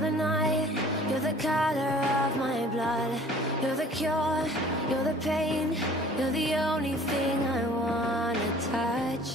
the night, you're the color of my blood. You're the cure, you're the pain, you're the only thing I wanna touch.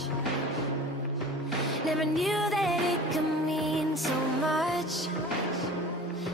Never knew that it could mean so much,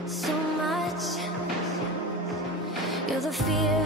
so much. You're the fear,